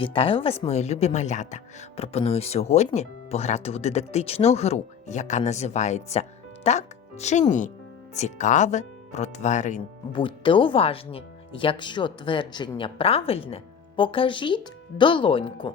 Вітаю вас, мої любі малята! Пропоную сьогодні пограти у дидактичну гру, яка називається Так чи ні? Цікаве про тварин. Будьте уважні! Якщо твердження правильне, покажіть долоньку,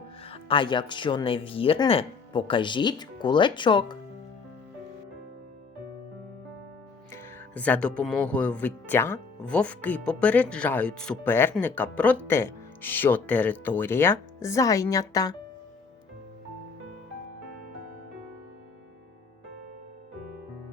а якщо невірне, покажіть кулачок. За допомогою виття вовки попереджають суперника про те, що територія зайнята.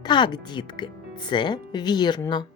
Так, дітки, це вірно.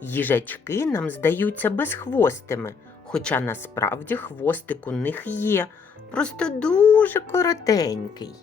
Їжачки нам здаються безхвостими, хоча насправді хвостик у них є, просто дуже коротенький.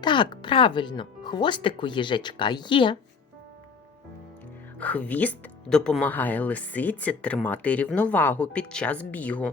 Так, правильно, хвостик у їжачка є. Хвіст допомагає лисиці тримати рівновагу під час бігу,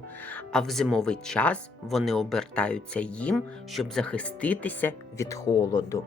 а в зимовий час вони обертаються їм, щоб захиститися від холоду.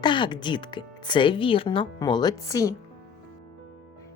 Так, дітки, це вірно, молодці.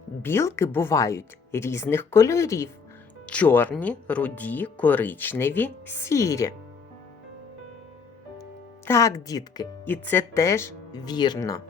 Білки бувають різних кольорів чорні, руді, коричневі, сірі. Так, дітки, і це теж вірно.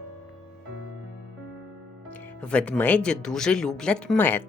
Ведмеді дуже люблять мед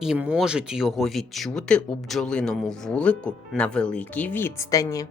і можуть його відчути у бджолиному вулику на великій відстані.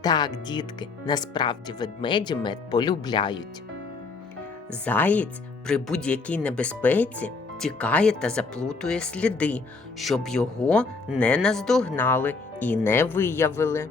Так, дітки, насправді ведмеді мед полюбляють. Заєць при будь-якій небезпеці тікає та заплутує сліди, щоб його не наздогнали і не виявили.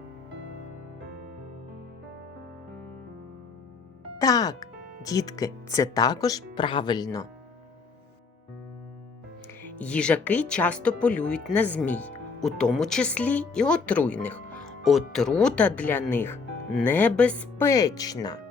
Так, дітки, це також правильно. Їжаки часто полюють на змій, у тому числі і отруйних. Отрута для них небезпечна.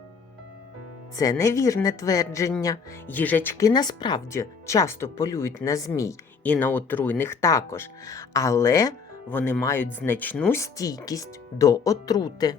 Це невірне твердження. Їжачки насправді часто полюють на змій і на отруйних також, але вони мають значну стійкість до отрути.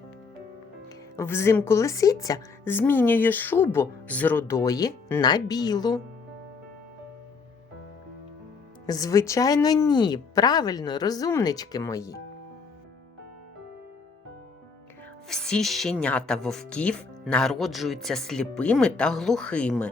Взимку лисиця змінює шубу з рудої на білу. Звичайно, ні. Правильно, розумнички мої. Всі щенята вовків народжуються сліпими та глухими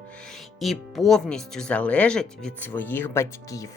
і повністю залежать від своїх батьків.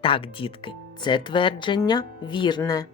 Так, дітки, це твердження вірне.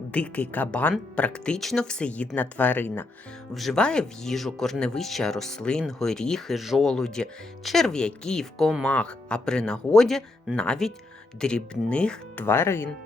Дикий кабан практично всеїдна тварина. Вживає в їжу корневища рослин, горіхи, жолуді, черв'яків, комах, а при нагоді навіть дрібних тварин.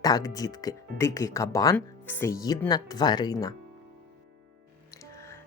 Так, дітки, дикий кабан всеїдна тварина.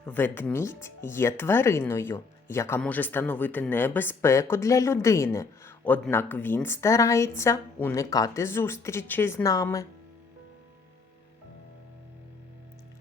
Ведмідь є твариною, яка може становити небезпеку для людини, однак він старається уникати зустрічей з нами.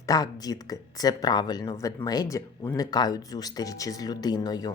Так, дітки, це правильно, ведмеді уникають зустрічі з людиною.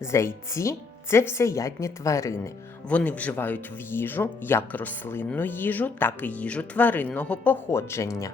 Зайці це всеядні тварини. Вони вживають в їжу як рослинну їжу, так і їжу тваринного походження.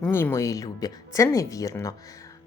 Ні, мої любі, це невірно.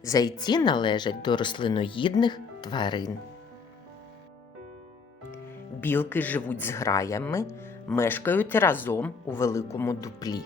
Зайці належать до рослиноїдних тварин. Білки живуть з граями, мешкають разом у великому дуплі.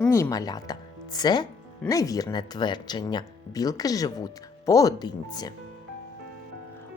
Ні, малята, це невірне твердження. Білки живуть поодинці.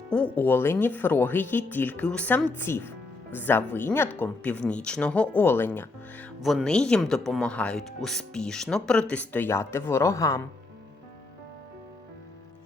У оленів роги є тільки у самців, за винятком північного оленя. Вони їм допомагають успішно протистояти ворогам.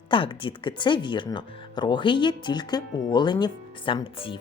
Так, дітки, це вірно. Роги є тільки у оленів самців.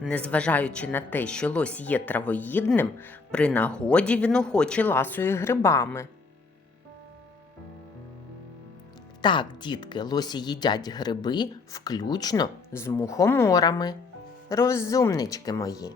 Незважаючи на те, що лось є травоїдним, при нагоді він охоче ласує грибами. Так, дітки, лосі їдять гриби, включно з мухоморами. Розумнички мої.